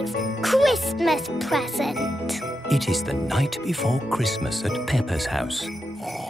Pig's Christmas present. It is the night before Christmas at Peppa's house.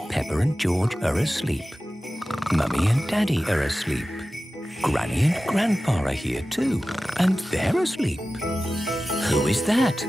Peppa and George are asleep. Mummy and Daddy are asleep. Granny and Grandpa are here too, and they're asleep. Who is that?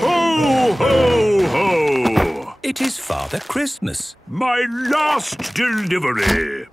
Ho, ho, ho! It is Father Christmas. My last delivery!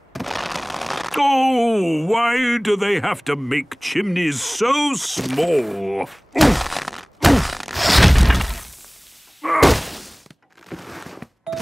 Oh, why do they have to make chimneys so small?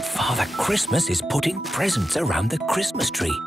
Father Christmas is putting presents around the Christmas tree.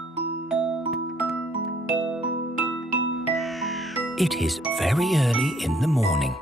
It is very early in the morning.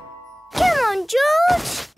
Come on, George.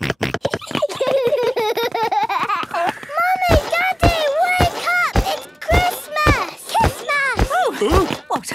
Mummy, Daddy, wake up! It's Christmas! Christmas! Oh, what?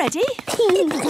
Already? Granny,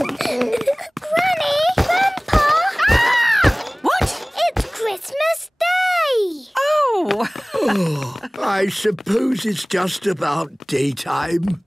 Grandpa! Ah! What? It's Christmas Day! Oh! I suppose it's just about daytime.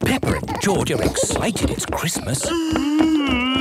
Peppa and George are excited it's Christmas.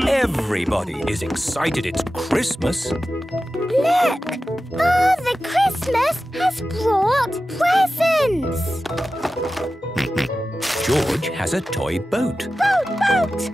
Everybody is excited it's Christmas. Look! Father Christmas has brought presents! George has a toy boat. Boat, boat!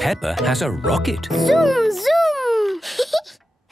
Peppa has a rocket. Zoom, zoom!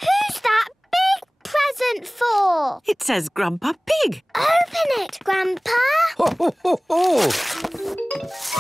Who's that big present for? It says Grandpa Pig. Open it, Grandpa! Ho, ho, ho, ho!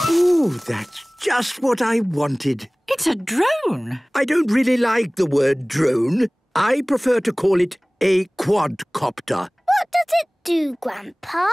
Ooh, that's just what I wanted. It's a drone. I don't really like the word drone. I prefer to call it a quadcopter. What does it do, Grandpa?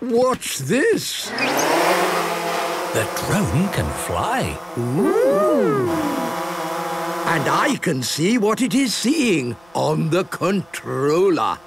What's this? The drone can fly. And I can see what it is seeing on the controller.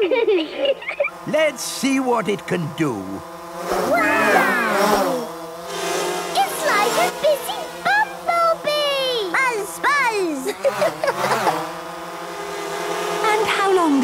Let's see what it can do.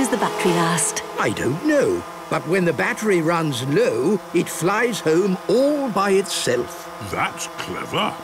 Does the battery last? I don't know. But when the battery runs low, it flies home all by itself. That's clever.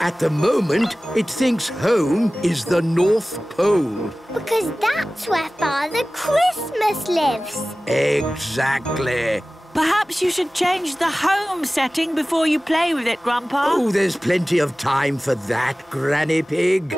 At the moment, it thinks home is the North Pole. because that's where Father Christmas lives. Exactly. Perhaps you should change the home setting before you play with it, Grandpa. Oh, there's plenty of time for that, Granny Pig.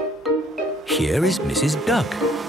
Here is Mrs. Duck.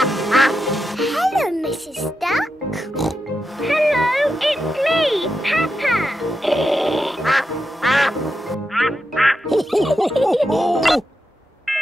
Hello, Mrs. Duck. Hello, it's me, Peppa.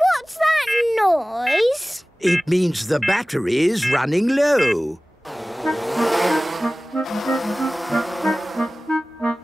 What's that noise? It means the battery is running low.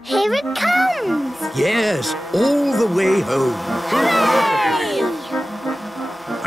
Here it comes. Yes, all the way home. Hooray!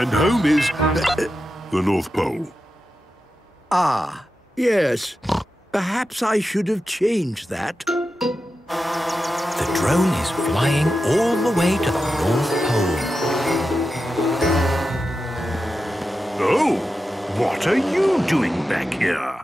And home is the North Pole. Ah, yes. Perhaps I should have changed that. The drone is flying all the way to the North Pole. Oh, what are you doing back here?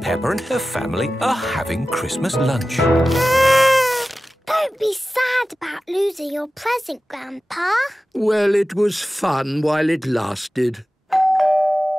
Peppa and her family are having Christmas lunch. Don't be sad about losing your present, Grandpa. Well, it was fun while it lasted.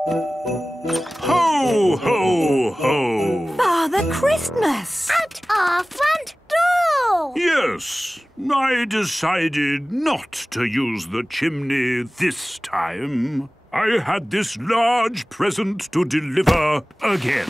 Ho, ho, ho! Father Christmas. At our front door. Yes, I decided not to use the chimney this time. I had this large present to deliver again.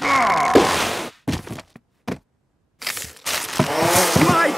Ah! My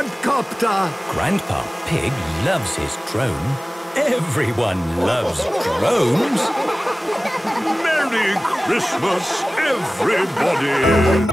quadcopter! Grandpa Pig loves his drone. Everyone loves drones. Merry Christmas, everybody!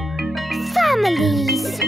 Families.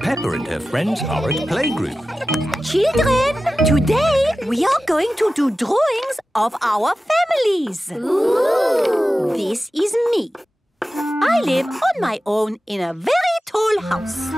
Peppa and her friends are at playgroup. Children, today we are going to do drawings of our families. Ooh. This is me. I live on my own in a very tall house.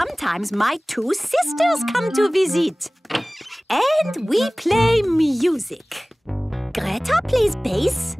Sometimes my two sisters come to visit. And we play music. Greta plays bass.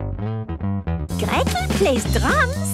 Gretel plays drums.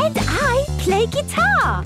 And I play guitar.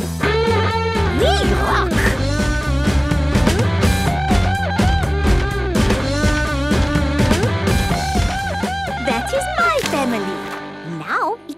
We rock!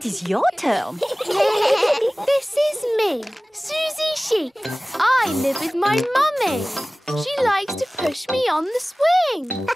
Is your turn. this is me, Susie Sheep. I live with my mummy. She likes to push me on the swing.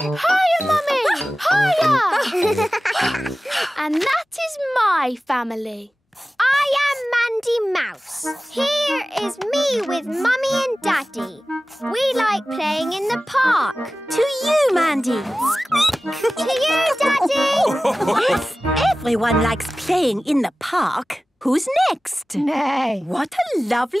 Hiya, mummy! Hiya! and that is my family. I am Mandy Mouse. Here is me with Mummy and Daddy. We like playing in the park. to you, Mandy. To you, Daddy! If everyone likes playing in the park, who's next? Nay. What a lovely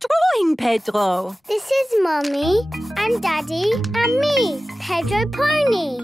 drawing, Pedro. This is Mummy and Daddy and me, Pedro Pony.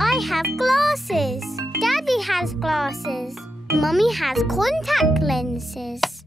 I have glasses. Daddy has glasses. Mummy has contact lenses.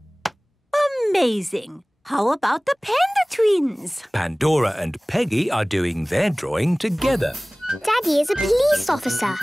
Amazing. How about the Panda Twins? Pandora and Peggy are doing their drawing together. Daddy is a police officer.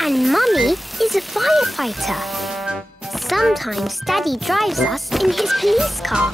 And Mummy is a firefighter. Sometimes Daddy drives us in his police car.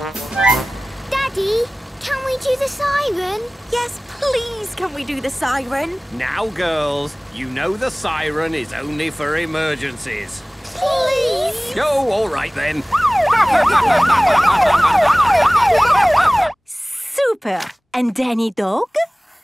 Daddy, can we do the siren? Yes, please, can we do the siren? Now, girls, you know the siren is only for emergencies. Please! Oh, all right then. Super. And Danny Dog?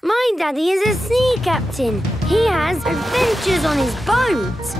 My daddy is a sea captain. He has adventures on his boat.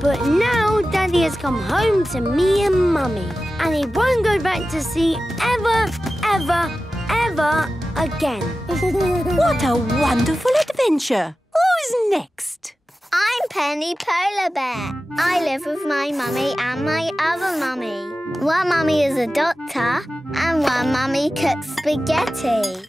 But now daddy has come home to me and mummy. And he won't go back to sea ever, ever, ever again. What a wonderful adventure. Who's next? I'm Penny Polar Bear. I live with my mummy and my other mummy. One mummy is a doctor and one mummy cooks spaghetti.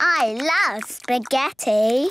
I love spaghetti.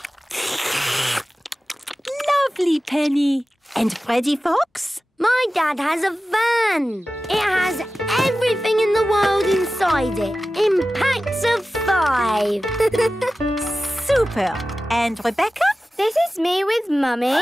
Lovely, Penny. And Freddy Fox? My dad has a van. It has everything in the world inside it, in packs of five. Super. And Rebecca? This is me with Mummy,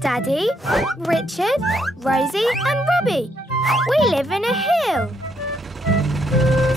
Daddy, Richard, Rosie and Robbie. We live in a hill.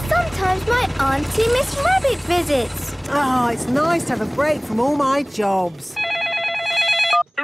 Sometimes my auntie Miss Rabbit visits. Oh, it's nice to have a break from all my jobs.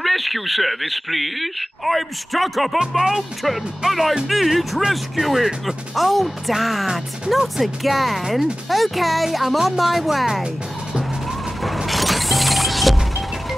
Rescue service, please. I'm stuck up a mountain and I need rescuing. Oh, Dad, not again. OK, I'm on my way.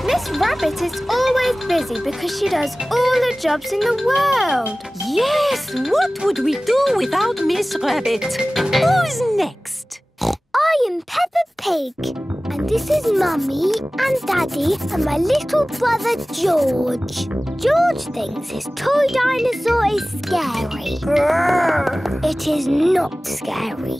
Miss Rabbit is always busy because she does all the jobs in the world. Yes, what would we do without Miss Rabbit? Who's next? I am Peppa Pig. And this is Mummy and Daddy and my little brother George. George thinks his toy dinosaur is scary. It is not scary.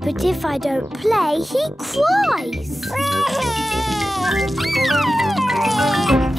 But if I don't play, he cries.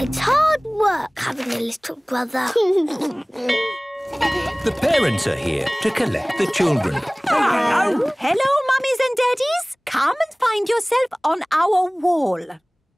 It's hard work having a little brother. The parents are here to collect the children. Hello, mummies and daddies. Come and find yourself on our wall.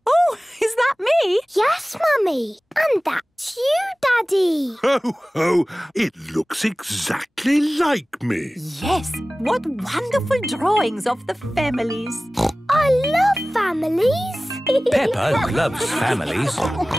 Oh, is that me? yes, Mummy. And that's you, Daddy. Oh, oh, it looks exactly like me. Yes, what wonderful drawings of the families. I love families. Peppa loves families.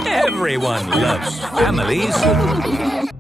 Everyone loves families.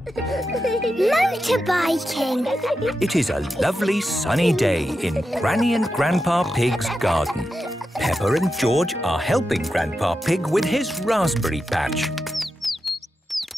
Motorbiking. It is a lovely sunny day in Granny and Grandpa Pig's garden. Peppa and George are helping Grandpa Pig with his raspberry patch.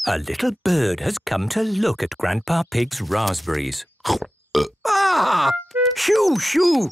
A little bird has come to look at Grandpa Pig's raspberries. Ah! Shoo, shoo!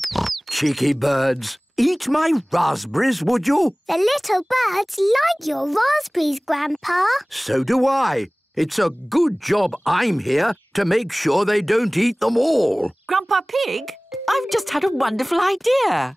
Cheeky birds. Eat my raspberries, would you? The little birds like your raspberries, Grandpa. So do I. It's a good job I'm here to make sure they don't eat them all. Grandpa Pig, I've just had a wonderful idea.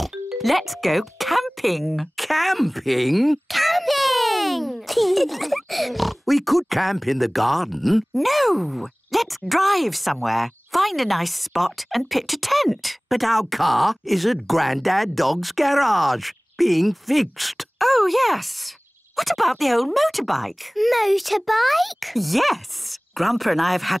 Let's go camping. Camping? Camping! We could camp in the garden. No, let's drive somewhere, find a nice spot and pitch a tent. But our car is at Grandad Dog's garage, being fixed. Oh, yes. What about the old motorbike? Motorbike? Yes. Grandpa and I have had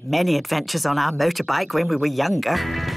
many adventures on our motorbike when we were younger.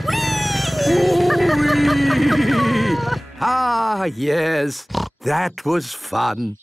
Ah, yes, that was fun.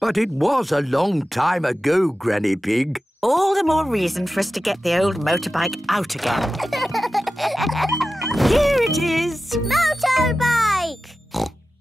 But it was a long time ago, Granny Pig. All the more reason for us to get the old motorbike out again. Here it is. Motorbike!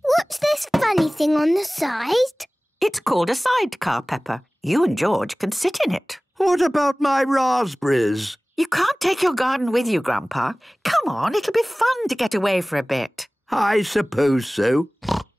What's this funny thing on the side? It's called a sidecar, Peppa. You and George can sit in it. What about my raspberries? You can't take your garden with you, Grandpa. Come on, it'll be fun to get away for a bit. I suppose so.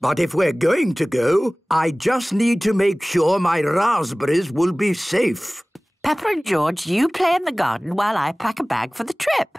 But if we're going to go, I just need to make sure my raspberries will be safe. Peppa and George, you play in the garden while I pack a bag for the trip.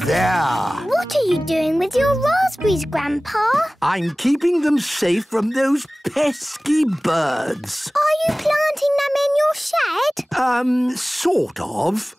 There. What are you doing with your raspberries, Grandpa? I'm keeping them safe from those pesky birds. Are you planting them in your shed? Um, sort of.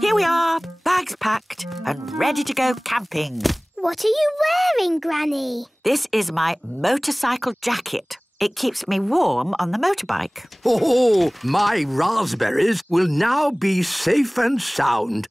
Here we are, bags packed and ready to go camping. What are you wearing, Granny? This is my motorcycle jacket. It keeps me warm on the motorbike. Oh, my raspberries will now be safe and sound.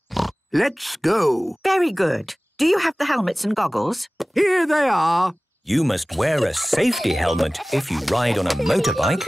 Let's go. Very good. Do you have the helmets and goggles? Here they are. You must wear a safety helmet if you ride on a motorbike.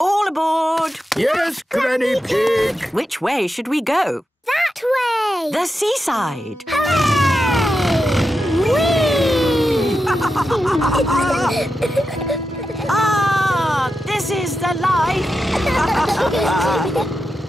All aboard! Yes, Granny Pig. Which way should we go? That way! The seaside. ah, this is the life.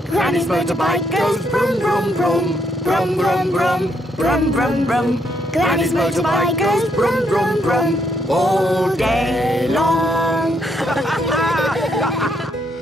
Granny's motorbike goes brum brum brum, brum brum brum, brum brum brum. Granny's motorbike goes brum brum brum all day long.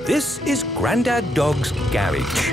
This is Grandad Dog's garage.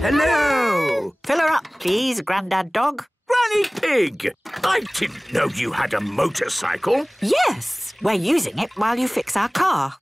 Hello. Fill her up, please, Grandad Dog. Granny Pig! I didn't know you had a motorcycle. Yes, we're using it while you fix our car.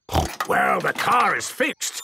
Well, the car is fixed.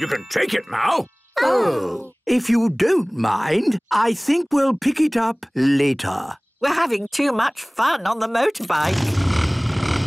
You can take it now. Oh. If you don't mind, I think we'll pick it up later. We're having too much fun on the motorbike.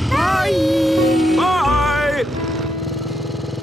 Bye! Bye!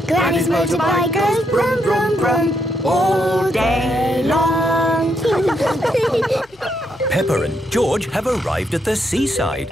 Granny's motorbike goes brum brum brum all day long. Peppa and George have arrived at the seaside.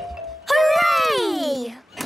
Hooray!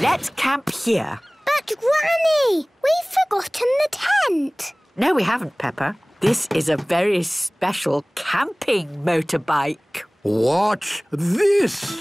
Let's camp here. But Granny, we've forgotten the tent. No, we haven't, Peppa. This is a very special camping motorbike. Watch this.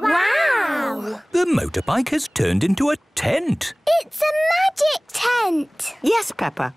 Wow! The motorbike has turned into a tent. It's a magic tent. Yes, Peppa.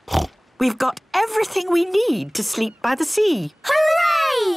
We've got everything we need to sleep by the sea. Hooray!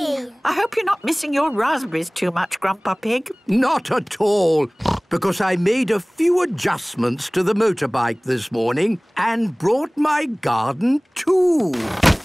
I hope you're not missing your raspberries too much, Grandpa Pig. Not at all, because I made a few adjustments to the motorbike this morning and brought my garden too.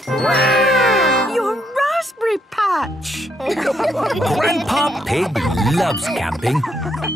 Wow! Your raspberry patch. Grandpa Pig loves camping,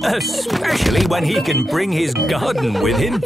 especially when he can bring his garden with him.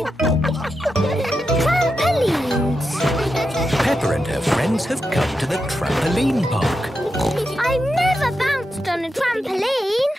Friends have come to the trampoline park. I've never bounced on a trampoline.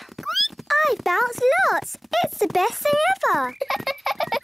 I've bounced lots. It's the best thing ever.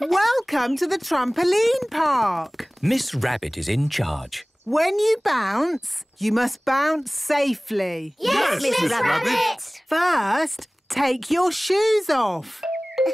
Welcome to the trampoline park. Miss Rabbit is in charge. When you bounce, you must bounce safely. Yes, Miss Miss Rabbit. Rabbit. First, take your shoes off.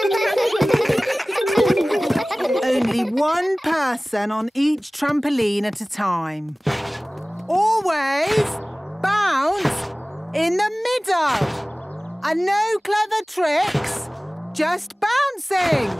Only one person on each trampoline at a time. Always bounce in the middle. And no clever tricks, just bouncing.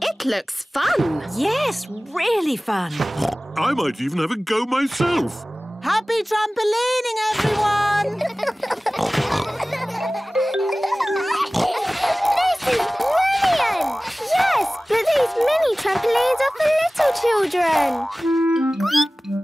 It looks fun. Yes, really fun. I might even have a go myself. Happy trampolining, everyone! mini trampolines are for little children.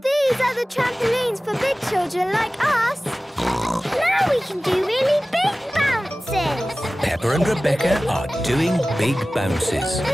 These are the trampolines for big children like us. Now we can do really big bounces. Peppa and Rebecca are doing big bounces.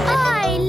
I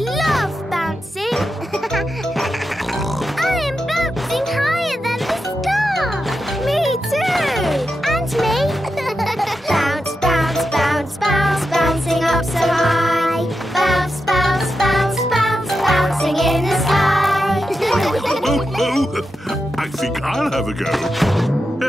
go.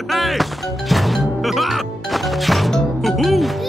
Hey!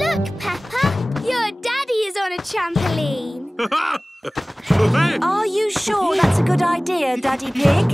Look, Peppa. Your daddy is on a trampoline. Are you sure that's a good idea, Daddy Pig?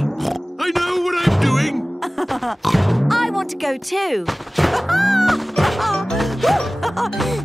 I know what I'm doing. I want to go too.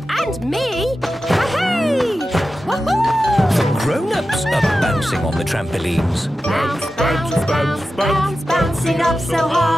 and me. Hey! Woohoo! Grown-ups are bouncing on the trampolines. Bounce, bounce, bounce, bounce, bouncing up so high.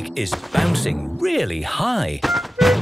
Pig is bouncing really high.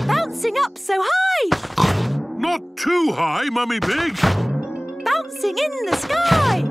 Bouncing up so high. Not too high, Mummy Pig. Bouncing in the sky.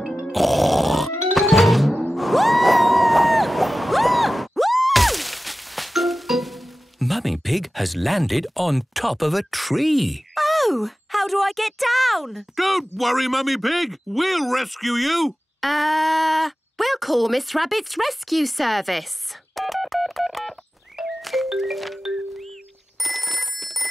Mummy Pig has landed on top of a tree. Oh, how do I get down? Don't worry, Mummy Pig. We'll rescue you. Uh, we'll call Miss Rabbit's rescue service.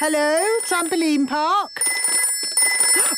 Hello, trampoline park.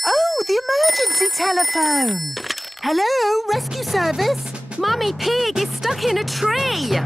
Oh, the emergency telephone. Hello, rescue service. Mummy Pig is stuck in a tree.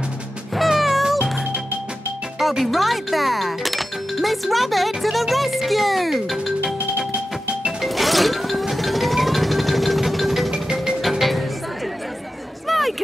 Help! I'll be right there. Miss Rabbit to the rescue!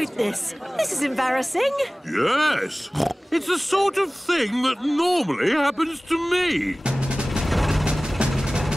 Goodness, this is embarrassing. Yes. It's the sort of thing that normally happens to me.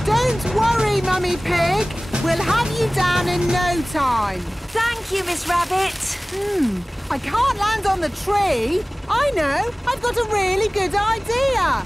Don't worry, Mummy Pig. We'll have you down in no time. Thank you, Miss Rabbit. Hmm, I can't land on the tree. I know, I've got a really good idea.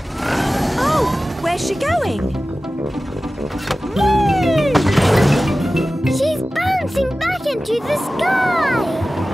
Oh, where's she going? Bouncing back into the sky.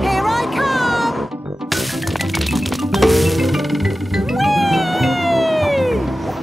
Here I come.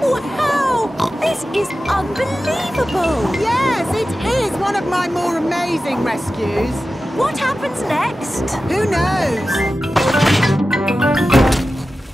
Wow, this is unbelievable. Yes, it is one of my more amazing rescues. What happens next? Who knows?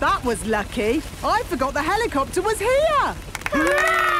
That was lucky. I forgot the helicopter was here. Thank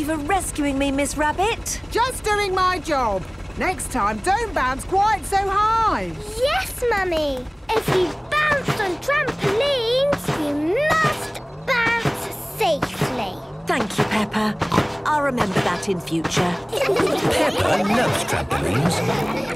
you for rescuing me, Miss Rabbit. Just doing my job. Next time, don't bounce quite so high. Yes, Mummy. If you bounce on trampolines, you must bounce safely. Thank you, Peppa. I'll remember that in future. Peppa loves trampolines.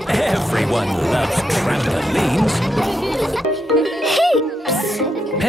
Everyone loves trampolines.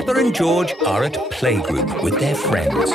Hoops. And George are at playgroup with their friends.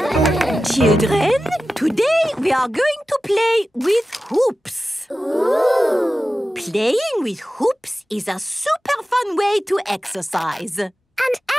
Children, today we are going to play with hoops. Ooh. Playing with hoops is a super fun way to exercise. And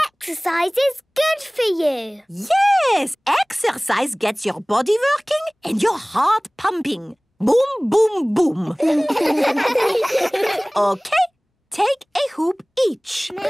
exercise is good for you. Yes, exercise gets your body working and your heart pumping. Boom, boom, boom. okay, take a hoop each.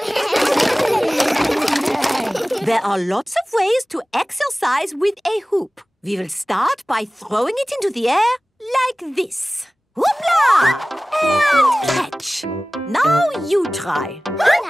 There are lots of ways to exercise with a hoop. We will start by throwing it into the air like this. Hoopla! And catch. Now you try. Very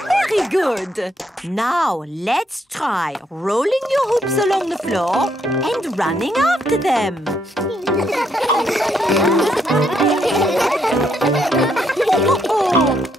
good. Now let's try rolling your hoops along the floor and running after them.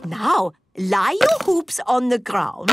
now lie your hoops on the ground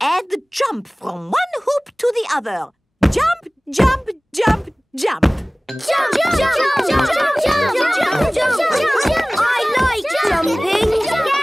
and jump from one hoop to the other. Jump, jump, jump, jump. Jump, jump, jump, jump, jump, jump, jump, jump, jump. I like jumping.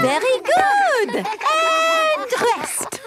Very good. And rest.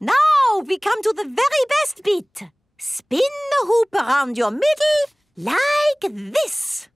Now we come to the very best bit. Spin the hoop around your middle like this.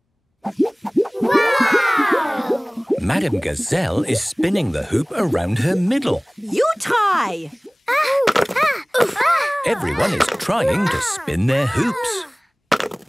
Wow. Madame Gazelle is spinning the hoop around her middle. You try. Everyone is trying to spin their hoops.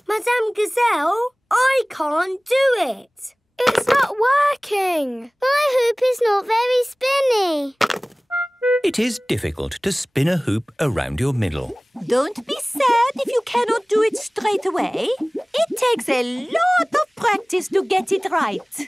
Madame Gazelle, I can't do it. It's not working. My hoop is not very spinny. It is difficult to spin a hoop around your middle. Don't be sad if you cannot do it straight away. It takes a lot of practice to get it right.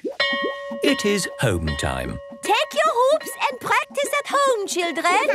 It is home time. Take your hoops and practice at home, children.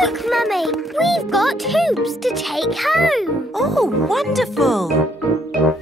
Look, Mummy, we've got hoops to take home. Oh, wonderful. Daddy,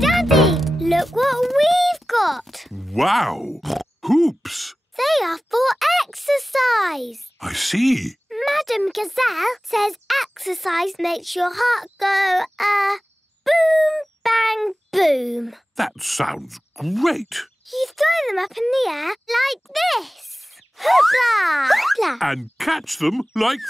Daddy, look what we've got. Wow! Hoops! They are for exercise. I see. Madame Gazelle says exercise makes your heart go, uh, boom, bang, boom. That sounds great. You throw them up in the air like this. Hoopla! Hoopla! And catch them like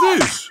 this.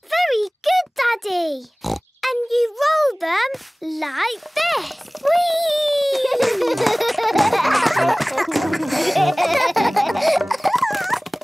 Very good, Daddy. And you roll them like this. Whee!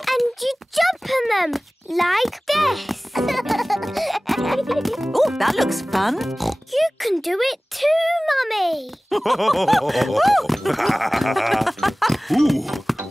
and you jump on them like this. Oh, that looks fun. you can do it too, Mummy. Ooh,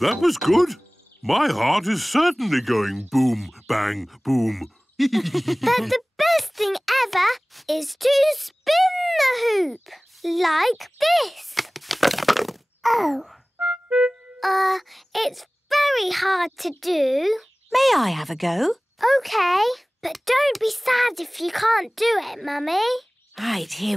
that was good. My heart is certainly going boom, bang, boom. But the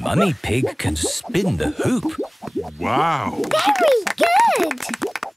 Mummy Pig can spin the hoop. Wow. Very good.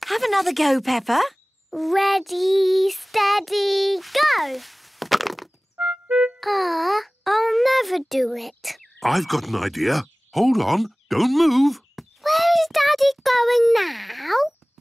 Have another go, Peppa. Ready, steady, go. Ah, I'll never do it. I've got an idea. Hold on. Don't move. Where is Daddy going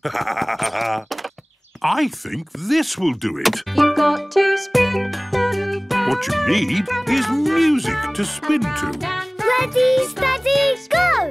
now? I think this will do it. You've got to spin the hoop. What you need is music to spin to. Ready, steady, go.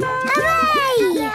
Hooray!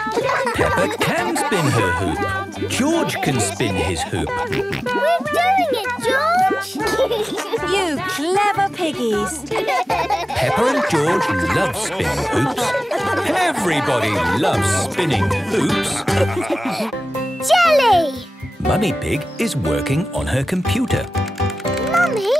Peppa can spin her hoop. George can spin his hoop. We're doing it, George. You clever piggies. Peppa and George love spinning hoops. Everybody loves spinning hoops. Jelly. Mummy Pig is working on her computer. Mummy,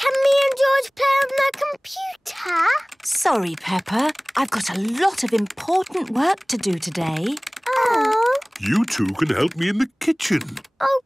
can me and George play on the computer? Sorry, Peppa. I've got a lot of important work to do today. Oh, You two can help me in the kitchen.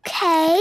okay.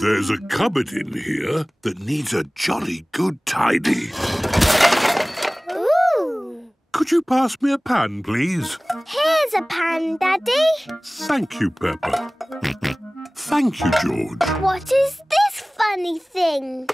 There's a cupboard in here that needs a jolly good tidy. Ooh. Could you pass me a pan, please? Here's a pan, Daddy. Thank you, Peppa. Thank you, George. What is this funny thing?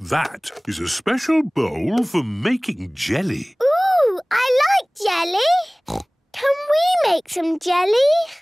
That is a special bowl for making jelly. Ooh, I like jelly. Can we make some jelly?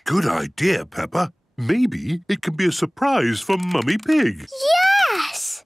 Good idea, Peppa. Maybe it can be a surprise for Mummy Pig. Yes.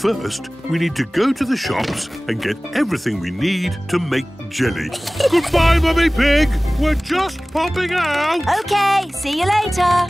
First, we need to go to the shops and get everything we need to make jelly. Goodbye, Mummy Pig. We're just popping out. OK, see you later.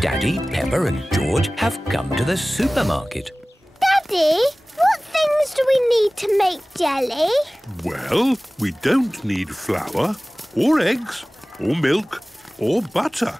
Daddy, Peppa and George have come to the supermarket. Daddy, what things do we need to make jelly? Well, we don't need flour, or eggs, or milk, or butter.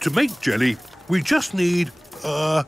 To make jelly, we just need, uh,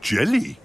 jelly.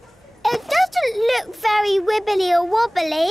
It doesn't look very wibbly or wobbly.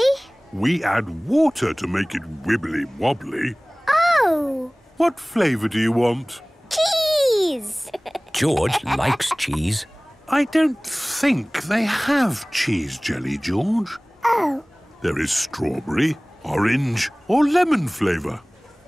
We add water to make it wibbly wobbly. Oh, What flavour do you want? cheese. George likes cheese. I don't think they have cheese jelly, George. Oh, There is strawberry, orange, or lemon flavour.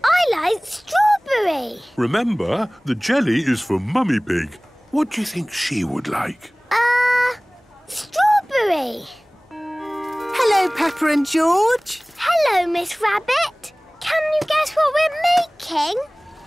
I like strawberry. Remember, the jelly is for Mummy Pig. What do you think she would like? Uh, strawberry. Hello, Peppa and George. Hello, Miss Rabbit. Can you guess what we're making?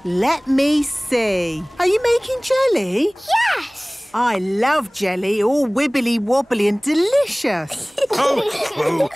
Let me see. Are you making jelly? Yes. I love jelly, all wibbly wobbly and delicious. Oh, oh,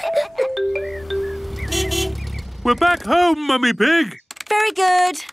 We're back home, Mummy Pig. Very good.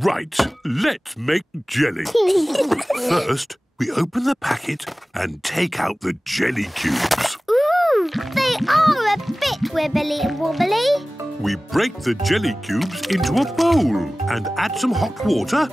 Right, let's make jelly. First, we open the packet and take out the jelly cubes. Ooh, they are a bit wibbly and wobbly. We break the jelly cubes into a bowl and add some hot water.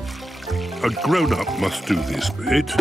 A grown-up must do this bit.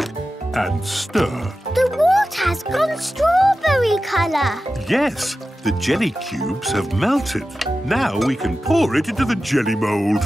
And stir. The water has gone strawberry. colour. Yes, the jelly cubes have melted. Now we can pour it into the jelly mould.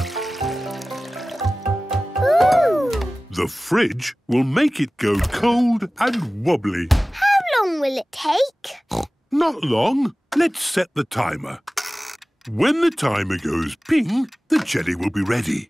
The fridge will make it go cold and wobbly. How long will it take? Not long. Let's set the timer. When the timer goes ping, the jelly will be ready.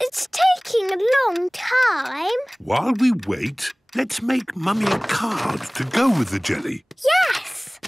It's taking a long time. While we wait, let's make Mummy a card to go with the jelly. Yes!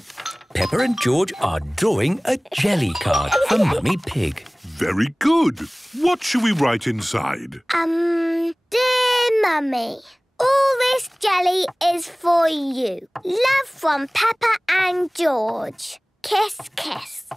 Peppa and George are drawing a jelly card for Mummy Pig. Very good. What shall we write inside? Um, dear Mummy, all this jelly is for you. Love from Peppa and George. Kiss, kiss.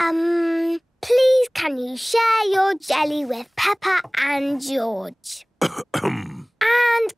Um, please can you share your jelly with Peppa and George? and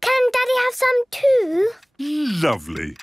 can Daddy have some too? Lovely.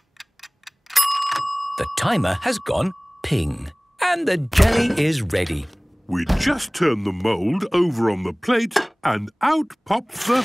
The timer has gone ping. And the jelly is ready. We just turn the mould over on the plate and out pops the...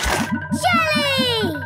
Jelly!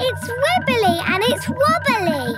It's wibbly and it's wobbly.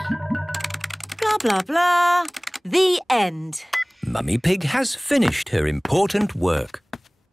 Blah, blah, blah. The end. Mummy Pig has finished her important work.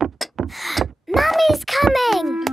Mummy's coming!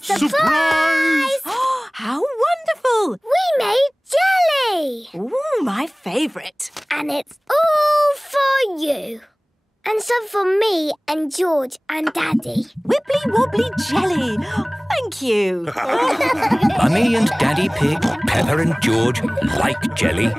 Surprise! How wonderful! We made jelly! Ooh, my favourite. And it's all for you. And some for me and George and Daddy. Wibbly wobbly jelly. Thank you. Mummy and Daddy Pig, Peppa and George like jelly.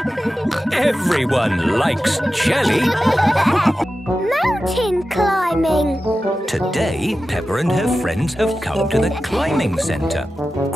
Everyone likes jelly. Mountain climbing. Today, Peppa and her friends have come to the climbing centre.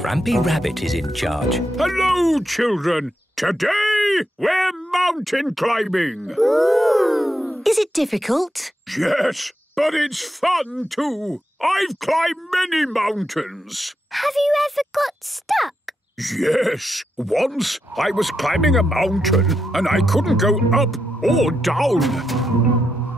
Grampy Rabbit is in charge. Hello, children. Today, we're mountain climbing. Ooh. Is it difficult? Yes, but it's fun too. I've climbed many mountains. Have you ever got stuck? Yes, once I was climbing a mountain and I couldn't go up or down.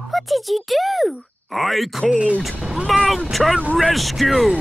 What did you do? I called Mountain Rescue.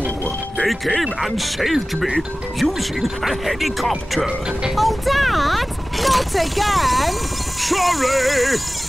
They came and saved me using a helicopter. Oh, Dad! Not again! Sorry!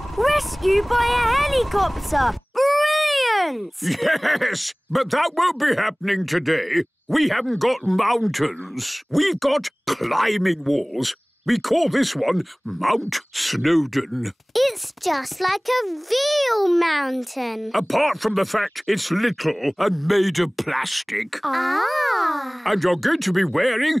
Rescued by a helicopter! Brilliant! Yes, but that won't be happening today. We haven't got mountains. We've got climbing walls. We call this one Mount Snowdon. It's just like a real mountain. Apart from the fact it's little and made of plastic. Ah. And you're going to be wearing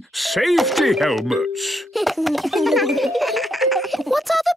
safety helmets. What are the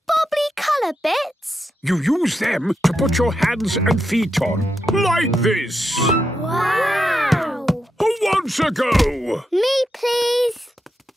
bubbly colour bits? You use them to put your hands and feet on, like this. Wow! Who wants a go? Me, please.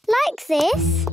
Like this.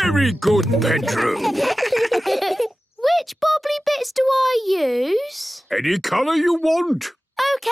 Very good, Pedro. Which bobbly bits do I use? Any colour you want. OK,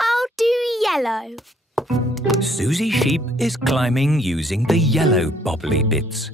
I'll do yellow. Susie Sheep is climbing using the yellow bobbly bits.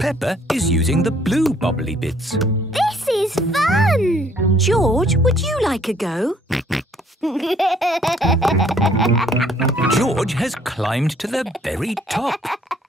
Peppa is using the blue bobbly bits. This is fun! George, would you like a go? George has climbed to the very top.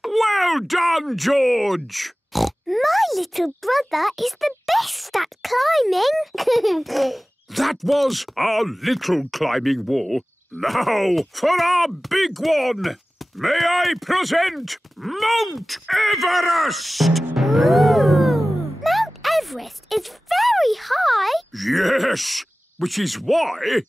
Well done, George. My little brother is the best at climbing. That was our little climbing wall. Now for our big one. May I present Mount Everest? Ooh. Mount Everest is very high. Yes, which is why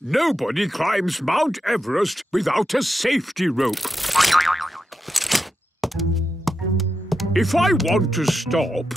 nobody climbs Mount Everest without a safety rope. If I want to stop,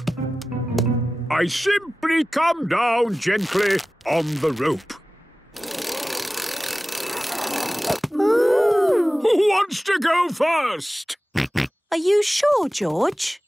I simply come down gently on the rope. Who wants to go first? Are you sure, George?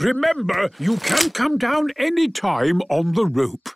Remember, you can come down any time on the rope.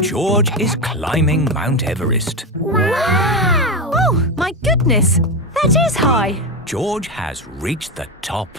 George is climbing Mount Everest. Wow! Oh, my goodness. That is high. George has reached the top.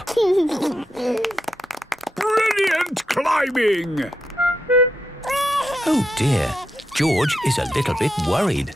Brilliant climbing! Oh dear, George is a little bit worried.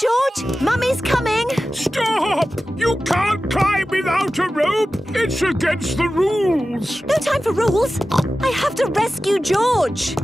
Hang on, George. Mummy's coming. Stop! You can't climb without a rope. It's against the rules. No time for rules. I have to rescue George.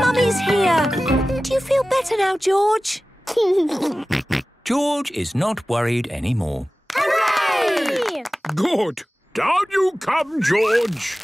Mummy's here. Do you feel better now, George? George is not worried anymore. Hooray! Good. Down you come, George.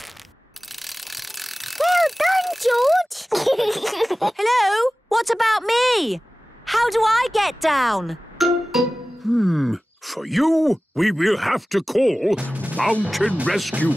Well done, George. Hello? What about me? How do I get down? Hmm. For you, we will have to call Mountain Rescue.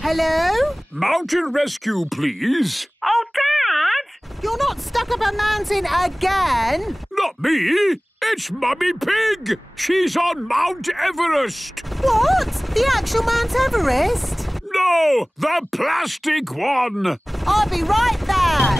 Hello? Mountain Rescue, please. Oh, Dad! You're not stuck up a mountain again? Not me. It's Mummy Pig. She's on Mount Everest. What? The actual Mount Everest? No, the plastic one. I'll be right there!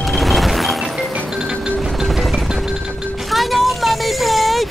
Hang on, Mummy Pig!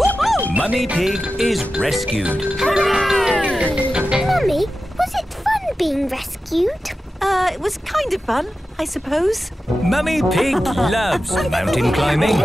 Woohoo! Mummy Pig is rescued. Hooray! Mummy, was it fun being rescued? Uh, it was kind of fun, I suppose. Mummy Pig loves mountain climbing.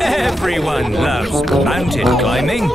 Everyone loves mountain climbing.